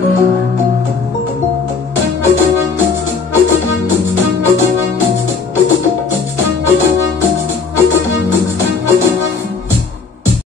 Lord.